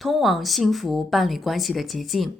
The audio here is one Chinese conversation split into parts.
通往幸福伴侣关系的捷径，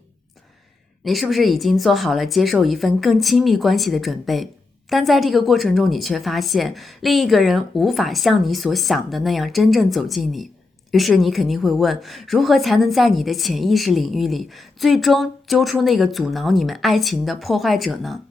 你是不是已经做好了接受一份更亲密关系的准备？但在这个过程中，你却发现另一个人无法像你所想的那样真正走进你。于是你肯定会问：如何才能在你的潜意识领域里，最终揪出那个阻挠你们爱情的破坏者呢？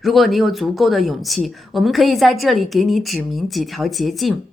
如果你有足够的勇气，我们可以在这里给你指明几条捷径。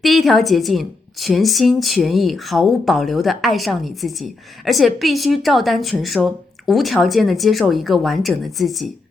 第一条捷径。全心全意、毫无保留地爱上你自己，而且必须照单全收，无条件地接受一个完整的自己。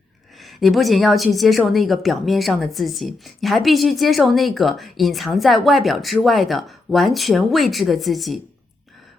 你不仅要去接受那个表面上的自己，你还必须接受那个隐藏在外表之外的完全未知的自己。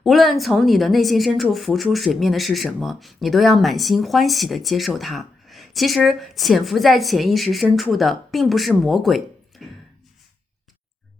无论从你的内心深处浮出水面的是什么，你都要满心欢喜地接受它。其实，潜伏在潜意识深处的并不是魔鬼。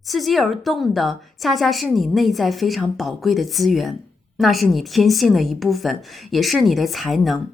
伺机而动的，恰恰是你内在非常宝贵的资源，那是你天性的一部分，也是你的才能。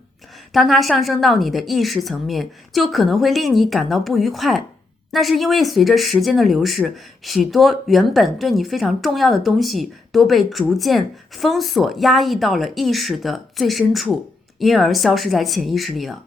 当它上升到你的意识层面，就可能会令你感到不愉快。那是因为随着时间的流逝，许多原本对你非常重要的东西都被逐渐封锁、压抑到了意识的最深处，因而消失在潜意识里了。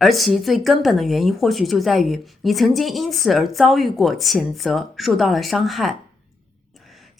而其最根本的原因，或许就在于你曾经因此而遭遇过谴责，受到了伤害。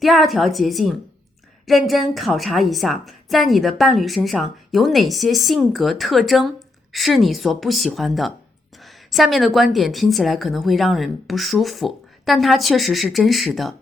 第二条捷径，认真考察一下，在你的伴侣身上有哪些性格特征是你所不喜欢的。下面的观点听起来可能会让人不舒服，但它确实是真实的。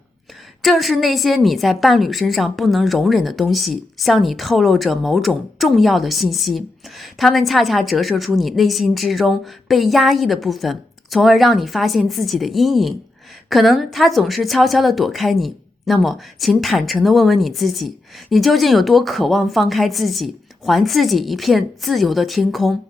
正是那些你在伴侣身上不能容忍的东西，向你透露着某种重要的信息。它们恰恰折射出你内心之中被压抑的部分，从而让你发现自己的阴影。可能他总是悄悄地躲开你。那么，请坦诚地问问你自己：你究竟有多渴望放开自己，还自己一片自由的天空？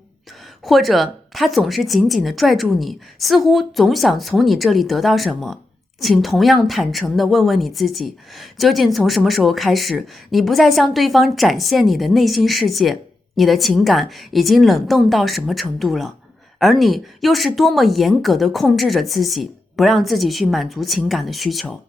或者，他总是紧紧地拽住你，似乎总想从你这里得到什么？请同样坦诚地问问你自己：究竟从什么时候开始，你不再向对方展现你的内心世界？你的情感已经冷冻到什么程度了？而你又是多么严格地控制着自己，不让自己去满足情感的需求？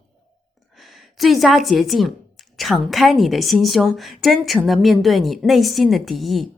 最佳捷径：敞开你的心胸，真诚地面对你内心的敌意，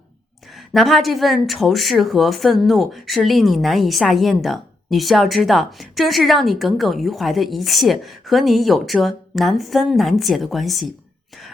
哪怕这份仇视和愤怒是令你难以下咽的。你需要知道，正是让你耿耿于怀的一切，和你有着难分难解的关系，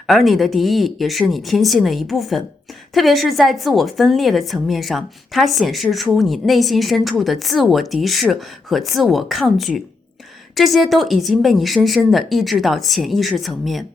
而你的敌意也是你天性的一部分，特别是在自我分裂的层面上，它显示出你内心深处的自我敌视和自我抗拒，这些都已经被你深深的抑制到潜意识层面。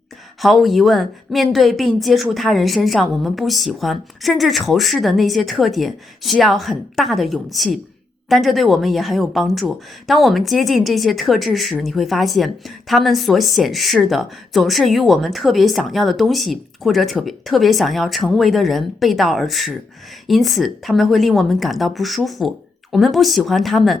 毫无疑问，面对并接触他人身上我们不喜欢甚至仇视的那些特点，需要很大的勇气。但这对我们也很有帮助。当我们接近这些特质时，你会发现，他们所显示的总是与我们特别想要的东西，或者特别特别想要成为的人背道而驰。因此，他们会令我们感到不舒服。我们不喜欢他们，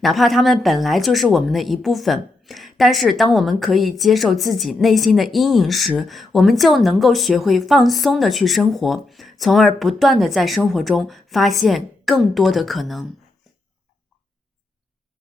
哪怕他们本来就是我们的一部分。但是，当我们可以接受自己内心的阴影时，我们就能够学会放松的去生活，从而不断的在生活中发现更多的可能。